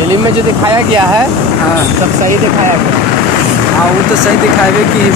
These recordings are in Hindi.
फ़िल्म में जो दिखाया गया है हाँ। सब सही दिखाया गया हाँ। वो तो सही दिखावे कि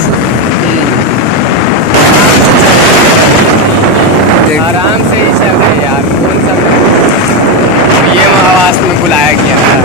आराम से ही चल रहे यार कौन सा ये आवास में बुलाया गया है।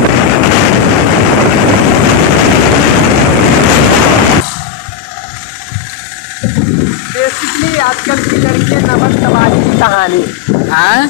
बेसिकली आजकल की लड़कियाँ नमक तबाही की कहानी। हाँ?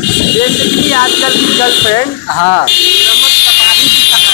बेसिकली आजकल की गर्लफ्रेंड हाँ।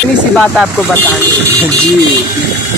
कहानी सी बात आपको बतानी जी।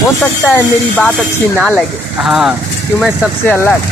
हो सकता है मेरी बात अच्छी ना लगे। हाँ। कि मैं सबसे अलग।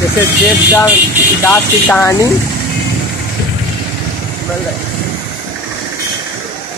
जैसे देव दास की कहानी।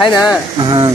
है ना? हाँ।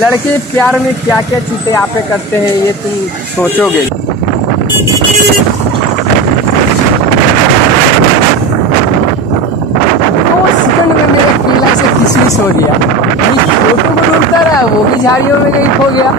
लड़के प्यार में क्या क्या चीज़ें आपे करते हैं ये तुम सोचोगे दो सेकंड में मेरे किला से किसमिस हो गया। छोटू को ढूंढता रहा वो भी झाड़ियों में कहीं खो गया।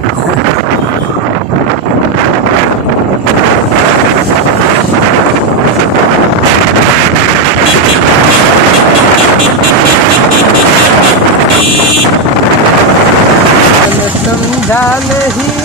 समझा नहीं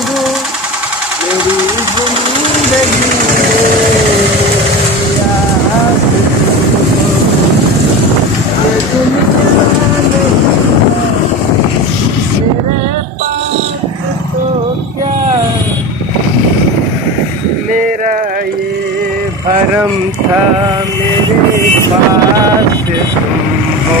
भरम था मेरे पास तुम हो।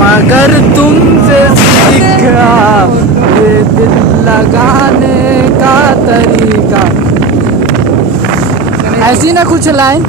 मगर तुमसे सीखा ये दिल लगाने का तरीका। ऐसी ना कुछ लाइन?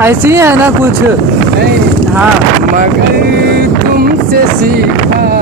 ऐसी है ना कुछ? नहीं। हाँ। मगर तुमसे सीखा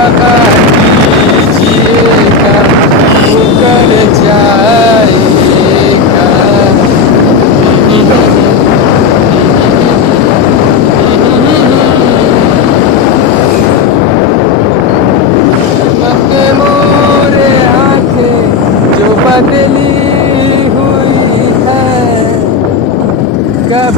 America.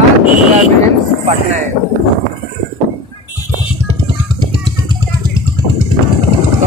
एम्स के बाद पटना है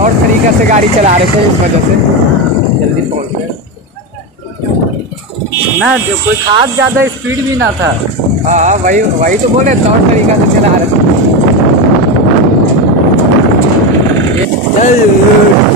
और तरीका से गाड़ी चला रहे थे इस वजह से जल्दी पहुँच गए ना जो कोई खास ज़्यादा स्पीड भी ना था। हाँ वही वही तो बोले तौर तरीका से चला रहे थे। चल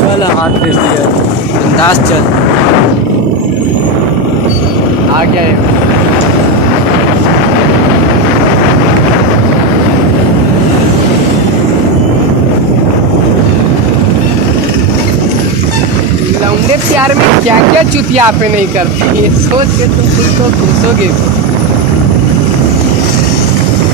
चल हाथ दे दिया बिंदास चल। आ गया है आर्मी क्या क्या चुतिया पे नहीं करती? ये सोच के तुम खुद को खुशोगे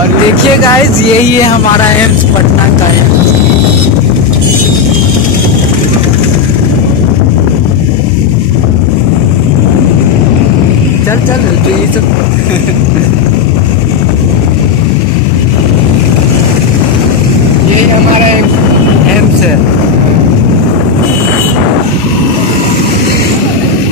और देखिए गाइस यही है हमारा एम्स पटना का एम्स चल चल जो ये सब यही हमारा एम्स है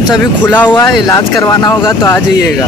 एम्स अभी खुला हुआ है इलाज करवाना होगा तो आ जाइएगा।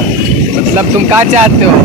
मतलब तुम क्या चाहते हो?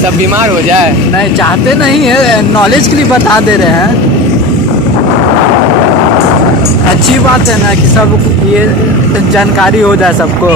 सब बीमार हो जाए। नहीं चाहते नहीं है नॉलेज के लिए बता दे रहे हैं। अच्छी बात है ना कि सब ये जानकारी हो जाए सबको।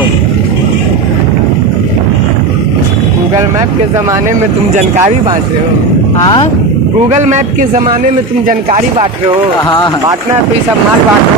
गूगल मैप के ज़माने में तुम जानकारी बांट रहे हो। हाँ? गूगल मैप के ज़माने में तुम जानकारी बांट रहे हो। हाँ। बांटना है तो सब माल बांटो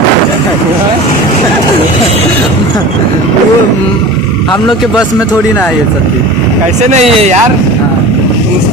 हम लोग के बस में थोड़ी ना है ये सब चीज़ कैसे नहीं है यार। हाँ,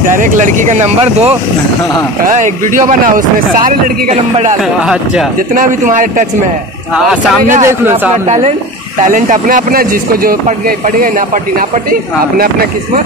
डायरेक्ट लड़की का नंबर दो। हाँ, हाँ एक वीडियो बनाओ उसमें सारे लड़की का नंबर डालो अच्छा। जितना भी तुम्हारे टच में है। हाँ, सामने देख लो, सामने। टैलेंट टैलेंट अपना अपना जिसको जो पट गई पट गई ना पटी ना पटी। अपना अपना किस्मत।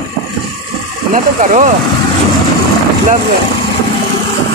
ना तो करो। मतलब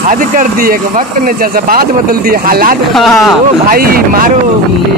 हद कर दी एक वक्त ने जैसा बात बदल दी हालात बदल हाँ। ओ भाई मारो।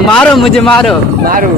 मारो मुझे मारो। मारो।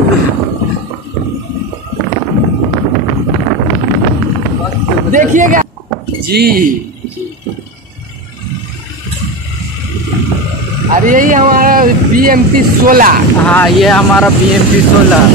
देखिएगा। जी। अरे यही हमारा बी एम पी सोलह। हाँ ये हमारा बी एम पी सोलह।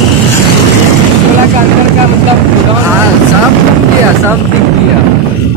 सोलह का अंदर का मतलब हाँ सब दिख गया सब दिख गया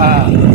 हाँ।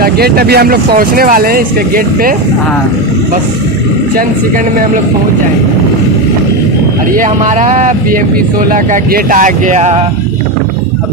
इसका गेट अभी हम लोग पहुँचने वाले हैं इसके गेट पे। हाँ। बस चंद सेकंड में हम लोग पहुँच जाएँगे। और ये हमारा बी एम पी सोलह का गेट आ गया।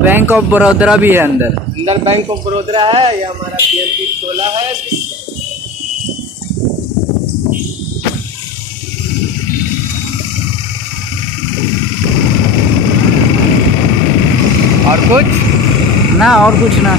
बैंक ऑफ़ बड़ौदा भी है अंदर। अंदर बैंक ऑफ़ बड़ोदरा है ये हमारा बी एम पी सोलह है। और कुछ? ना और कुछ ना।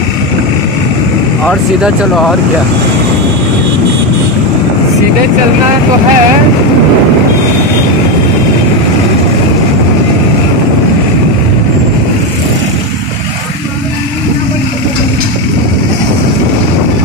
और सीधा चलो और क्या? सीधे चलना तो है।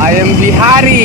आई एम बिहारी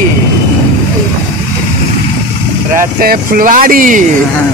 रहते हैं फुलवारी हाँ,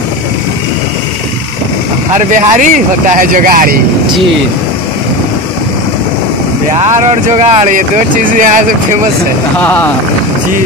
हर बिहारी होता है जोगाड़ी। जी। बिहार और जोगाड़ ये दो चीज़ यहाँ से फ़ेमस है। हाँ। जी।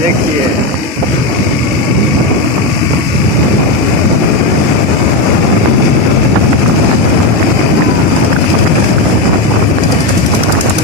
देखिए।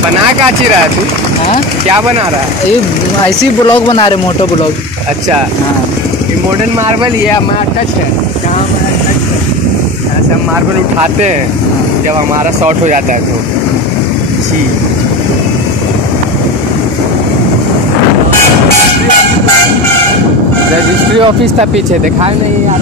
बना का ची रहा है तू? हाँ? क्या बना रहा है? ये ऐसे ब्लॉग बना रहे मोटो ब्लॉग। अच्छा। हाँ। ये मॉडर्न मार्बल ये हमारा टच है। कहाँ है ऐसे हम मार्बल उठाते हैं जब हमारा शॉर्ट हो जाता है तो। जी। रजिस्ट्री ऑफ़िस था पीछे देखा नहीं यार।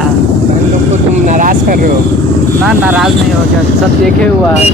हाँ। लोग को तुम नाराज़ कर रहे हो? ना नाराज़ नहीं हो गया सब देखे हुआ है।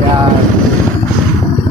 यार।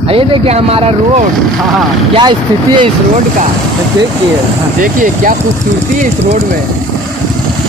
आ, ये देखिए हमारा रोड हाँ क्या स्थिति है इस रोड का? देखिए। हाँ, देखिए क्या खूबसूरती है इस रोड में।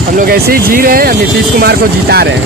हम लोग ऐसे ही जी रहे हैं, नीतीश कुमार को जिता रहे हैं।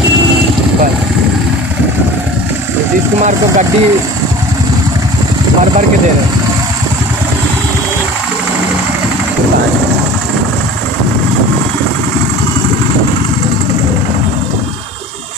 नीतीश कुमार को गड्डी भर भर के दे रहे हैं।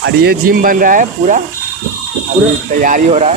और ये जिम बन रहा है पूरा। पूरा। तैयारी हो रहा है।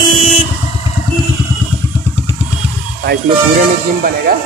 हाँ इसमें पूरे में जिम बनेगा।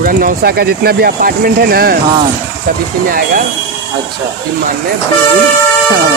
पूरा नौसा का जितना भी अपार्टमेंट है ना हाँ। सब इसी में आएगा। अच्छा। जिम मानने हाँ।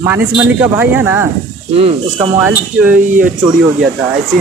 मानिस मल्लिक का भाई है ना हम्म। उसका मोबाइल ये चोरी हो गया था। ऐसे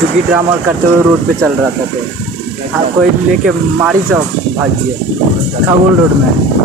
जुगी ड्रामा करते हुए रोड पे चल रहा था तो। हाँ, कोई लेके मारी से भाग गया खगोल रोड में।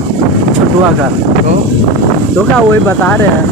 छोटुआ का तो? तो क्या वही बता रहे हैं?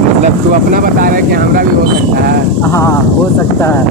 मतलब तू अपना बता रहा है कि हमारा भी हो सकता है। हाँ हो सकता है।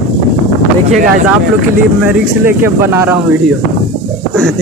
देखिए गाइस आप लोग के लिए मैं रिक्स लेके बना रहा हूँ वीडियो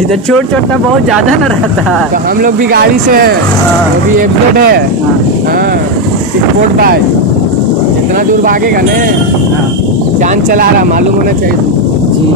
इधर चोट चोटना बहुत ज़्यादा न रहता है। तो हम लोग भी गाड़ी से हैं। हाँ। वो भी एफजेड है। हाँ, हाँ स्पोर्ट बाइक जितना दूर भागेगा ना हाँ, जान चला रहा मालूम होना चाहिए। जी।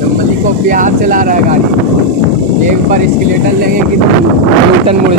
तो मलिक को बिहार चला रहा है गाड़ी। एक बार स्केलेटर लेंगे कि न्यूटन मुड़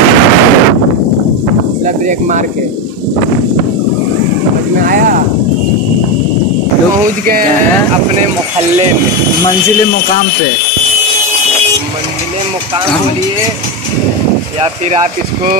मतलब ब्रेक मार के। समझ में आया? पहुँच गए हैं? अपने मोहल्ले में। मंजिल मुकाम पे। मंजिल मुकाम बोलिए या फिर आप इसको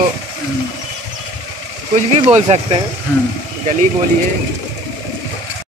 कुछ भी बोल सकते हैं। हम्म, गली बोलिए।